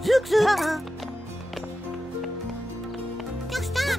Zoek ze.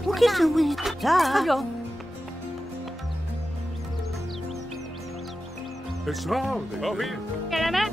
Hoe is ze weer? Daar. Het is waar. Oh, hier. Kalama.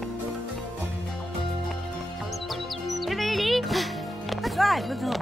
Even jullie. Het is waar, bedoel.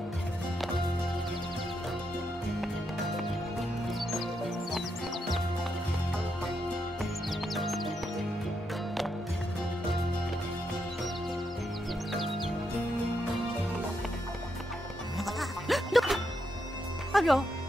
ある。